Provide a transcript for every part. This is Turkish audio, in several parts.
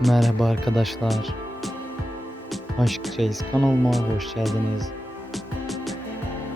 Merhaba arkadaşlar. Aşk Reis kanalıma hoş geldiniz.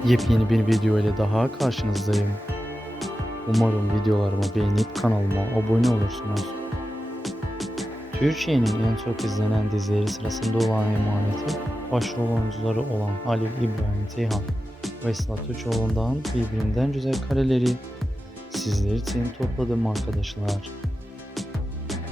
Yepyeni bir video ile daha karşınızdayım. Umarım videolarımı beğenip kanalıma abone olursunuz. Türkiye'nin en çok izlenen dizileri sırasında olan Emaneti, başrol oyuncuları olan Halil İbrahim Ceyhan ve Eslat Üçoğlu'ndan birbirinden güzel kareleri sizler için topladım arkadaşlar.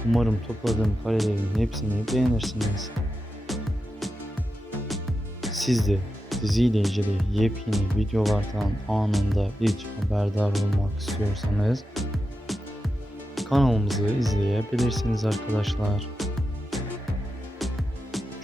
Umarım topladığım karelerin hepsini beğenirsiniz. Siz de diziyle ilgili yepyeni videolardan anında ilk haberdar olmak istiyorsanız kanalımızı izleyebilirsiniz arkadaşlar.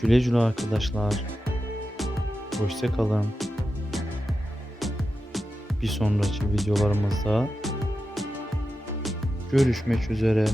Güle güle arkadaşlar. Hoşça kalın. Bir sonraki videolarımızda görüşmek üzere.